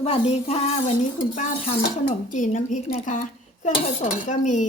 สวัสดีค่ะ วันนี้คุณป้าทำขนมจีนน้ำพริกนะคะ เครื่องผสมก็มี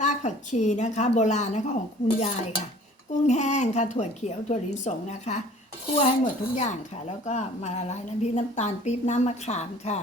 รากผักชีนะคะ โบราณนะคะของคุณยายค่ะ กุ้งแห้งค่ะถั่วเขียวถั่วลิสงนะคะคั่วให้หมดทุกอย่างค่ะ แล้วก็มาละลายน้ำพริกน้ำตาลปี๊บน้ำมะขามค่ะ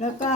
แล้วก็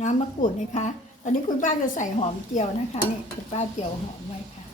น้ำมะกรูดนะคะ ตอนนี้คุณป้าจะใส่หอมเจียวนะคะนี่คุณป้าเจียวหอมไว้ค่ะ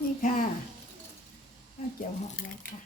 นี่ค่ะป้าเจียวหอมไว้ค่ะ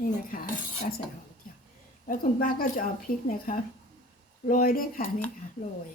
นี่นะคะป้าใส่หอมเจียวแล้วคุณป้าก็จะเอาพริกนะคะโรยด้วยค่ะนี่ค่ะโรย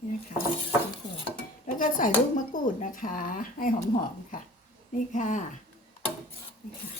นี่นะคะแล้วก็ใส่ลูกมะกรูดนะคะ ให้หอมๆค่ะ นี่ค่ะนี่ค่ะ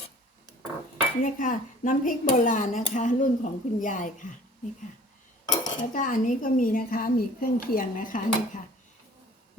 นี่นะคะน้ำพริกโบราณนะคะ รุ่นของคุณยายค่ะนี่ค่ะ แล้วก็อันนี้ก็มีนะคะมีเครื่องเคียงนะคะนี่ค่ะ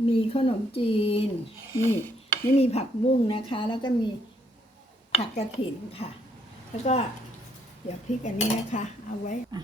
มีขนมจีน นี่นี่มีผักบุ้งนะคะ แล้วก็มีผักกระถินค่ะ แล้วก็เดี๋ยวพริกอันนี้นะคะ เอาไว้อะ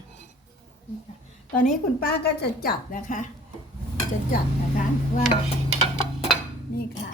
ตอนนี้คุณป้าก็จะจัดนะคะ จะจัดนะคะว่านี่ค่ะ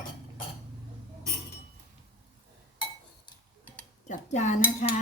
จัดจานนะคะ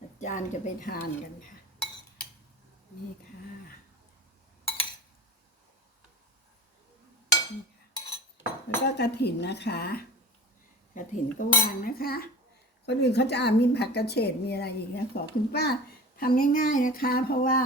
จัดจานจะไปทานกันค่ะ นี่ค่ะนี่ค่ะแล้วก็กระถินนะคะ กระถินก็วางนะคะ คนอื่นเขาจะอ่านมีผักกระเฉดมีอะไรอีกนะขอคุณป้าทำง่าย ๆนะคะ เพราะว่า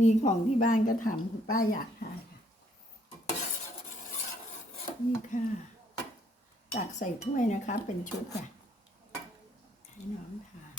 มีของที่บ้านก็ทำคุณป้าอยากทานนี่ค่ะตักใส่ถ้วยนะคะ เป็นชุดค่ะ ให้น้องทาน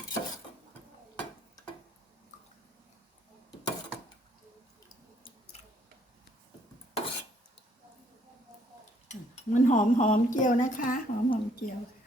มันหอมหอมเจียวนะคะ หอมหอมเจียวค่ะ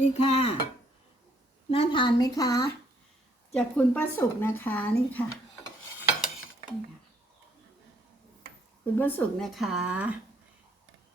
นี่ค่ะ น่าทานไหมคะ จากคุณป้าสุกนะคะนี่ค่ะนี่ค่ะคุณป้าสุกนะคะ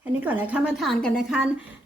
อันนี้ก่อนนะคะมาทานกันนะคะ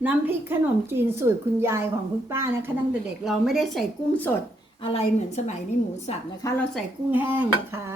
น้ำพริกขนมจีนสูตรคุณยายของคุณป้านะคะตั้งแต่เด็กเราไม่ได้ใส่กุ้งสดอะไรเหมือนสมัยนี้หมูสับนะคะ เราใส่กุ้งแห้งนะคะ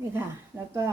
นี่ค่ะ แล้วก็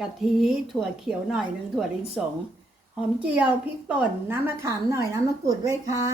กะทิถั่วเขียวหน่อยหนึ่งถั่วลิสง อมเจียวพริกป่นน้ำมะขามหน่อยน้ำมะกรูดด้วยค่ะ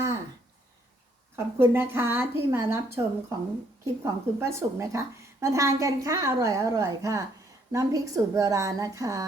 ขอบคุณนะคะที่มารับชมของคลิปของคุณป้าสุกนะคะ มาทานกันค่ะ อร่อยอร่อยค่ะ น้ำพริกสูตรโบราณนะคะ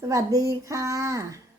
สวัสดีค่ะ